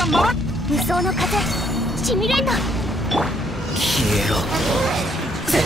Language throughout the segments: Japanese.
が回っ無双の風シミュレート消えろ。せ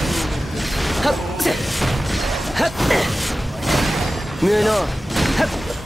はっせはっ無能。はっ。